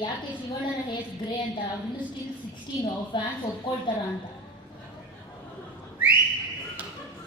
ಯಾಕೆ ಶಿವಣ್ಣನ ಹೇಸ್ ಗ್ರೇ ಅಂತ? ಅವನು ಸ್ಟಿಲ್ ಸಿಕ್ಸ್ಟೀನ್ ಫ್ಯಾನ್ಸ್ ಒಪ್ಕೊಳ್ತಾರ ಅಂತ.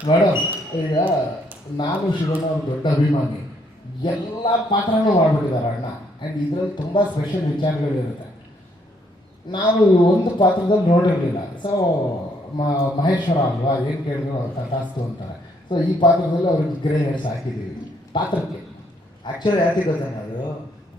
ಮೇಡಮ್ ಈಗ ನಾನು ಶಿವಣ್ಣ ಅವ್ರ ದೊಡ್ಡ ಅಭಿಮಾನಿ. ಎಲ್ಲ ಪಾತ್ರಗಳು ಮಾಡ್ಬಿಟ್ಟಿದ್ದಾರೆ ಅಣ್ಣ. ಆ್ಯಂಡ್ ಇದರಲ್ಲಿ ತುಂಬ ಸ್ಪೆಷಲ್ ವಿಚಾರಗಳಿರುತ್ತೆ. ನಾನು ಒಂದು ಪಾತ್ರದಲ್ಲಿ ನೋಡಿರಲಿಲ್ಲ. ಸೊ ಮಹೇಶ್ವರ ಅಲ್ವಾ? ಏನು ಕೇಳಿದ್ರು ಅವ್ರು ತಟಾಸ್ತು ಅಂತಾರೆ. ಸೊ ಈ ಪಾತ್ರದಲ್ಲಿ ಅವ್ರಿಗೆ ಗ್ರೇ ಹೇರ್ಸ್ ಹಾಕಿದ್ದೀವಿ. ಪಾತ್ರಕ್ಕೆ. ಆ್ಯಕ್ಚುಲಿ ಯಾಕೆ ಗೊತ್ತಾ ಅದು?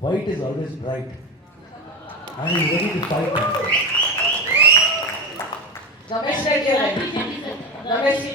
White is always bright and is ready to fight Ramesh Reddy Ramesh.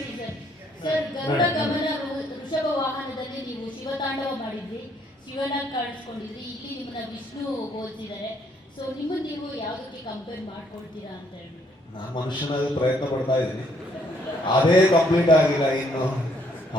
Sir Garuda Gamana Vrishabha ವಾಹನದಲ್ಲಿ ನೀವು ಶಿವತಾಂಡವ ಮಾಡಿದ್ರಿ ಶಿವನ ಕಾಣಿಸ್ಕೊಂಡಿದ್ರಿ ಇಲ್ಲಿ ನಿಮ್ಮನ್ನ ವಿಷ್ಣು ಹೋಲ್ತಿದ್ದಾರೆ ಸೊ ನಿಮ್ಮ ನೀವು ಯಾವುದಕ್ಕೆ ಕಂಪೇರ್ ಮಾಡ್ಕೊಳ್ತೀರಾ ಅಂತ ಹೇಳ್ಬಿಟ್ಟು. ನಾನು ಮನುಷ್ಯನಾಗಿ ಪ್ರಯತ್ನ ಪಡ್ತಾ ಇದ್ದೀನಿ. ಅದೇ ಕಂಪ್ಲೀಟ್ ಆಗಿಲ್ಲ ಇನ್ನು.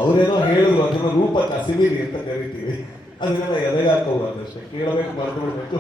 ಅವರೇನೋ ಹೇಳಿದ್ರು ಅದನ್ನ ರೂಪ ಕಸಿಮೀರಿ ಅಂತ ಕರಿತೀವಿ. ಅದನ್ನೆಲ್ಲ ಎದೆಗೆ ಹಾಕೋಬಾರ್ದು ಅಷ್ಟೇ. ಕೇಳಬೇಕು ಬರ್ಕೊಳ್ಬೇಕು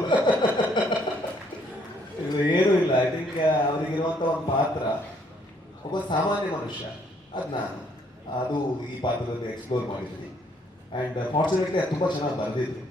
ಇದು ಏನೂ ಇಲ್ಲ. ಐ ಥಿಂಕ್ ಅವರಿಗಿರುವಂತ ಒಂದು ಪಾತ್ರ ಒಬ್ಬ ಸಾಮಾನ್ಯ ಮನುಷ್ಯ. ಅದನ್ನ ನಾನು. ಅದು ಈ ಪಾತ್ರದಲ್ಲಿ ಎಕ್ಸ್ಪ್ಲೋರ್ ಮಾಡಿದ್ದೀನಿ. ಆ್ಯಂಡ್ ಫಾರ್ಚುನೇಟ್ಲಿ ಅದು ತುಂಬ ಚೆನ್ನಾಗಿ ಬಂದಿತ್ತು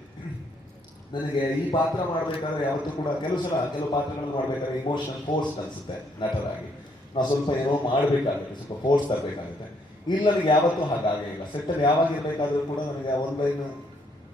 ನನಗೆ ಈ ಪಾತ್ರ ಮಾಡಬೇಕಾದ್ರೆ ಯಾವತ್ತೂ ಕೂಡ ಕೆಲವು ಸಲ ಕೆಲವು ಪಾತ್ರಗಳನ್ನು ಮಾಡಬೇಕಾದ್ರೆ ಇಮೋಷನಲ್ ಫೋರ್ಸ್ ಅನಿಸುತ್ತೆ ನಟರಾಗಿ. ನಾವು ಸ್ವಲ್ಪ ಏನೋ ಮಾಡಬೇಕಾಗುತ್ತೆ, ಸ್ವಲ್ಪ ಫೋರ್ಸ್ ತರಬೇಕಾಗುತ್ತೆ. ಇಲ್ಲಿ ನನಗೆ ಯಾವತ್ತೂ ಹಾಗಾಗೇ ಇಲ್ಲ. ಸೆಟ್ಟಲ್ಲಿ ಯಾವಾಗ ಇರಬೇಕಾದ್ರೂ ಕೂಡ ನನಗೆ ಒಂದು ಲೈನ್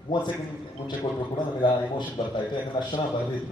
ಮೂವತ್ತು ಸೆಕೆಂಡ್ ಮುಂಚೆ ಕೊಟ್ಟರು ಕೂಡ ನನಗೆ ಆ ಇಮೋಷನ್ ಬರ್ತಾ ಇತ್ತು. ಯಾಕಂದ್ರೆ ಅಷ್ಟು ಚೆನ್ನಾಗಿ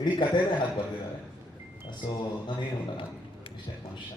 ಇಡೀ ಕಥೆನೇ ಹಾಗೆ ಬರೆದಿದ್ದಾರೆ. ಸೊ ನಾನೇನು ಇಲ್ಲ ನಾನು. ಇಷ್ಟೇ ಮನುಷ್ಯ.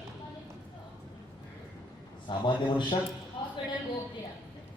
ಸಾಮಾನ್ಯ ಮನುಷ್ಯ?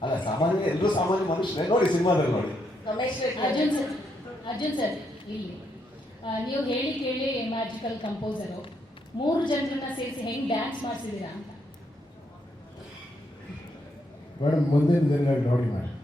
ಅಲ್ಲ ಸಾಮಾನ್ಯ ಎಲ್ಲರೂ ಸಾಮಾನ್ಯ ಮನುಷ್ಯರೇ. ನೋಡಿ ಸಿನಿಮಾದಲ್ಲಿ ನೋಡಿ. ಅರ್ಜುನ್ ಸರ್ ಅರ್ಜುನ್ ಸರ್ ಇಲ್ಲಿ. ನೀವು ಹೇಳಿ ಕೇಳಿ ಮ್ಯಾಜಿಕಲ್ ಕಂಪೋಸರು ಮೂರು ಜನರನ್ನ ಸೇರಿಸಿ ಹೆಂಗ್ ಡ್ಯಾನ್ಸ್ ಮಾಡಿಸಿದೀರಾ ಅಂತ. ಮೇಡಮ್ ಮುಂದಿನ ದಿನಗಳಲ್ಲಿ ನೋಡಿ ಮೇಡಮ್.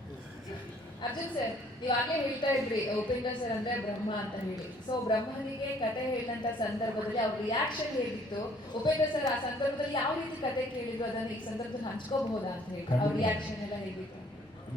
ಅರ್ಜುನ್ ಸರ್ ನೀವು ಆಗ್ಲೇ ಹೇಳ್ತಾ ಇದ್ರಿ ಉಪೇಂದ್ರ ಸರ್ ಅಂದ್ರೆ ಬ್ರಹ್ಮ ಅಂತ ಹೇಳಿ. ಸೊ ಬ್ರಹ್ಮನಿಗೆ ಕತೆ ಹೇಳಿದಂತ ಸಂದರ್ಭದಲ್ಲಿ ಅವ್ರ ರಿಯಾಕ್ಷನ್ ಹೇಗಿತ್ತು? ಉಪೇಂದ್ರ ಸರ್ ಆ ಸಂದರ್ಭದಲ್ಲಿ ಯಾವ ರೀತಿ ಕತೆ ಕೇಳಿದ್ರು? ಅದನ್ನ ಈ ಸಂದರ್ಭದಲ್ಲಿ ಹಂಚ್ಕೋಬಹುದಾ ಅಂತ ಹೇಳಿ. ಅವ್ರ ರಿಯಾಕ್ಷನ್ ಎಲ್ಲ ಹೇಗಿತ್ತು?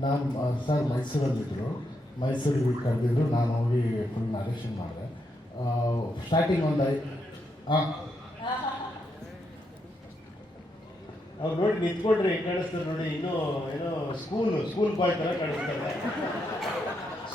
ನಾನು ಸರ್ ಮೈಸೂರಲ್ಲಿದ್ದರು ಮೈಸೂರಿಗೆ ಕರೆದಿದ್ರು. ನಾನು ಹೋಗಿ ಫುಲ್ ನರೇಷನ್ ಮಾಡಿದೆ. ಸ್ಟಾರ್ಟಿಂಗ್ ಒಂದು ಐ ಹಾಂ ಅವ್ರು ನೋಡಿ ನಿಂತ್ಕೊಂಡ್ರೆ ಹೆಂಗ್ ಕಾಣಿಸ್ತಾರೆ ನೋಡಿ ಇನ್ನೂ ಏನೋ ಸ್ಕೂಲ್ ಸ್ಕೂಲ್ ಬಾಯ್ ತರ ಕಾಣಿಸ್ತಾರೆ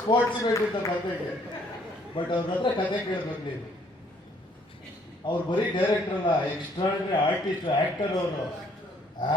ಸ್ಪೋರ್ಟ್ಸ್ ಇವೆಂಟ್ ಅಂತ ಬಂದಂಗೆ ಬಟ್ ಅವ್ರ ಹತ್ರ ಕತೆ ಕೇಳ್ಬೇಕು ನೀವು ಅವ್ರು ಬರೀ ಡೈರೆಕ್ಟರ್ ಅಲ್ಲ ಎಕ್ಸ್ಟ್ರಾಡಿನರಿ ಆರ್ಟಿಸ್ಟ್ ಆಕ್ಟರ್ ಅವರು.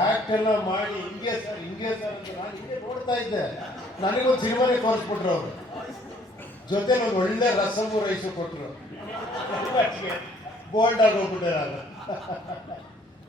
ಆಕ್ಟ್ ಎಲ್ಲ ಮಾಡಿ ಹಿಂಗೆ ಸರ್ ಹಿಂಗೆ ಸರ್ ಅಂತ ನಾನು ಹಿಂಗೆ ನೋಡ್ತಾ ಇದ್ದೆ. ನನಗೊಂದು ಸಿನಿಮಾನೇ ತೋರಿಸ್ಬಿಟ್ರು ಅವರು. ಜೊತೆ ಒಂದು ಒಳ್ಳೆ ರಸಮು ರೈಸು ಕೊಟ್ಟರು ಬೋಲ್ಡ್ ಆಗಿ ಹೋಗ್ಬಿಟ್ಟೆ ನಾನು.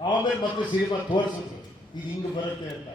ಆಮೇಲೆ ಮತ್ತೆ ಸಿನಿಮಾ ತೋರಿಸಿದ್ರು. ಇದು ಹಿಂಗೆ ಬರುತ್ತೆ ಅಂತ.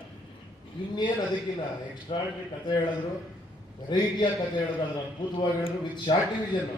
ಇನ್ನೇನು ಅದಕ್ಕಿಂತ ಎಕ್ಸ್ಟ್ರಾಡ್ರಿ ಕತೆ ಹೇಳಿದ್ರು. ವೆರೈಟಿಯಾಗಿ ಕತೆ ಹೇಳಿದ್ರು ಅದನ್ನ ಅದ್ಭುತವಾಗಿ ಹೇಳಿದ್ರು ವಿತ್ ಶಾರ್ಟ್ ಡಿವಿಷನ್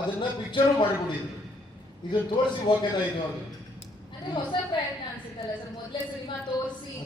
ಅದನ್ನ ಪಿಕ್ಚರು ಮಾಡಿಬಿಟ್ಟಿದ್ರು. ಇದನ್ನ ತೋರಿಸಿ ಓಕೆನಾ ಇದು ಅದು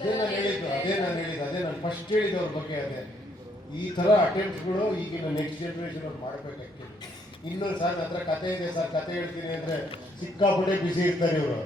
ಅದೇ ನಾನು ಹೇಳಿದ್ದು ಅದೇ ನಾನು ಹೇಳಿದ್ದು ಅದೇ ನಾನು ಫಸ್ಟ್ ಹೇಳಿದ್ದು ಅವ್ರ ಬಗ್ಗೆ ಅದೇ. ಈ ಥರ ಅಟೆಂಪ್ಟ್ಗಳು ಈಗಿನ ನೆಕ್ಸ್ಟ್ ಜನ್ರೇಷನ್ ಅವ್ರು ಮಾಡಬೇಕಾಗ್ತದೆ. ಇನ್ನೊಂದು ಸರ್ ಹತ್ರ ಕತೆ ಇದೆ ಸರ್ ಕತೆ ಹೇಳ್ತೀನಿ ಅಂದರೆ ಸಿಕ್ಕಾಪಟ್ಟೆ ಬಿಸಿ ಇರ್ತಾರೆ ಇವರು.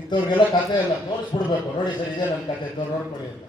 ಇಂಥವ್ರಿಗೆಲ್ಲ ಕತೆ ಎಲ್ಲ ತೋರಿಸ್ಬಿಡ್ಬೇಕು. ನೋಡಿ ಸರ್ ಇದೆ ನನ್ನ ಕತೆ ನೋಡ್ಕೊಳ್ಳಿ ಅಂತ.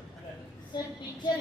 ಸರ್ ಪಿಕ್ಚರ್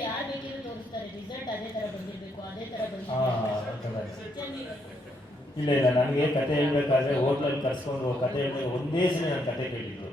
ಇಲ್ಲ ಇಲ್ಲ, ನನಗೆ ಕತೆ ಹೇಳ್ಬೇಕಾದ್ರೆ ಹೋಟ್ಲಲ್ಲಿ ಕರ್ಸ್ಕೊಂಡು ಕತೆ ಹೇಳಿದ್ರೆ ಒಂದೇ ಸಲ ನಾನು ಕತೆ ಕೇಳಿದ್ರು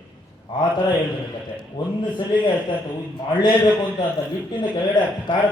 ಆ ಥರ ಹೇಳಿದ್ರು ಕತೆ. ಒಂದು ಸಲಿಗೆ ಆಯ್ತಾ ಮಾಡಲೇಬೇಕು ಅಂತ ಅಂತ ಲಿಫ್ಟಿಂದ ಕೆಳಗಡೆ ಕಾರ್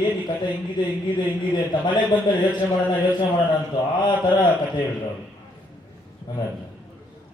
ಏನು ಈ ಕತೆ ಹಿಂಗಿದೆ ಹಿಂಗಿದೆ ಹಿಂಗಿದೆ ಅಂತ ಮನೆಗೆ ಬಂದ್ಮೇಲೆ ಯೋಚನೆ ಮಾಡೋಣ ಯೋಚನೆ ಮಾಡೋಣ ಅಂತ ಆ ಥರ ಕತೆ ಹೇಳಿದ್ರು ಅವರು.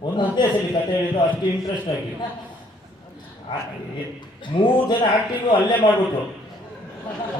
ಒಂದು ಒಂದೇ ಸಲ ಕತೆ ಹೇಳಿದ್ರು ಅಷ್ಟು ಇಂಟ್ರೆಸ್ಟ್ ಆಗಿ ಮೂರು ಜನ ಆಕ್ಟಿಂಗು ಅಲ್ಲೇ ಮಾಡ್ಬಿಟ್ಟು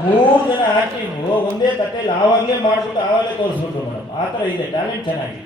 ಮೂರು ಜನ ಆಕ್ಟಿಂಗು ಒಂದೇ ತಟ್ಟೆಯಲ್ಲಿ ಆವಾಗಲೇ ಮಾಡ್ಬಿಟ್ಟು ಆವಾಗಲೇ ತೋರಿಸ್ಬಿಟ್ರು ಮೇಡಮ್. ಆ ಥರ ಇದೆ ಟ್ಯಾಲೆಂಟ್ ಚೆನ್ನಾಗಿದೆ.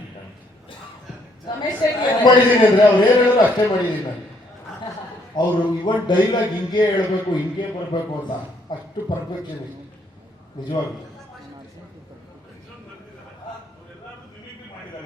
ಮಾಡಿದ್ದೀನಿ ಅಂದ್ರೆ ಅವ್ರು ಏನು ಹೇಳಿದ್ರು ಅಷ್ಟೇ ಮಾಡಿದ್ದೀನಿ ನಾನು. ಅವರು ಇವನ್ ಡೈಲಾಗ್ ಹಿಂಗೆ ಹೇಳಬೇಕು ಹಿಂಗೆ ಬರಬೇಕು ಅಂತ ಅಷ್ಟು ಪರ್ಫೆಕ್ಷನ್ ನಿಜವಾಗ್ಲೂ.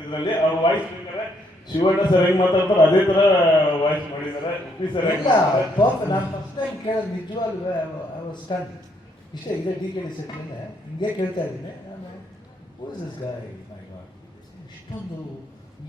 ಇದರಲ್ಲಿ ಅವ್ರ ವಾಯ್ಸ್ ಶಿವಣ್ಣ ಸರ್ ಹೆಂಗ್ ಮಾತಾಡ್ತಾರೆ ಅದೇ ತರ ವಾಯ್ಸ್ ಮಾಡಿದ್ದಾರೆ. ಉಪ್ಪಿ ಸರ್ ಇಲ್ಲ ಪಾಪ ನಾನು ಫಸ್ಟ್ ಟೈಮ್ ಕೇಳೋದು ನಿಜವಾಗ್ಲೂ ಐ ವಾಸ್ ಸ್ಟನ್ ಇಷ್ಟೇ ಇದೆ ಡಿ ಕೆ ಡಿ ಸೆಟ್ಮೇಲೆ ಹಿಂಗೆ ಕೇಳ್ತಾ ಇದ್ದೀನಿ. ನಾನು ಹೂ ಇಸ್ ಗಾಯ್ ಮೈ ಗಾಡ್ ಇಷ್ಟೊಂದು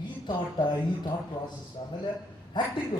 ಈ ಥಾಟ ಈ ಥಾಟ್ ಪ್ರಾಸೆಸ್ ಆಮೇಲೆ ಆ್ಯಕ್ಟಿಂಗ್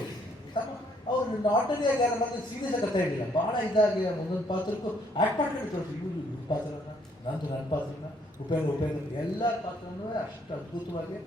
ಅವ್ರು ನಾಟರಿಯಾಗಿ ಯಾರು ಬಂದು ಸೀರಿಯಸ್ ಆಗಿ ಕಥೆ ಹೇಳಿಲ್ಲ. ಭಾಳ ಇದಾಗಿ ಒಂದೊಂದು ಪಾತ್ರಕ್ಕೂ ಆ್ಯಕ್ಟ್ ಮಾಡ್ಕೊಂಡು ತೋರಿಸಿ ಇವರು ಇವ್ರ ಪಾತ್ರನ ನಂದು ನನ್ನ ಪಾತ್ರನ ಉಪೇಂದ್ರ ಉಪೇಂದ್ರ ಎಲ್ಲ ಪಾತ್ರನೂ ಅಷ್ಟು ಅದ್ಭುತವಾಗಿ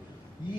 ಈ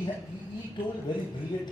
ಈ ಟೋಲ್ ವೆರಿ ಬ್ರಿಲಿಯಂಟ್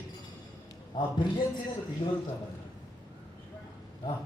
ಆ ಬ್ರಿಲಿಯನ್ಸ್ ಇದೆ ಗೊತ್ತು ಇಲ್ಲಿವರೆಗೂ ತಗೊಂಡು ಹಾಂ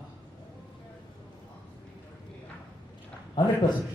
hundred percent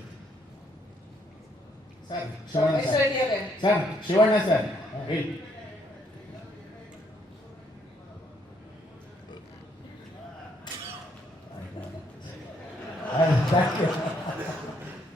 sir Shivanna yes sir. Reddy ಅವರೇ ಸರ್ ಶಿವಣ್ಣ ಸರ್. ಹೇಳಿ.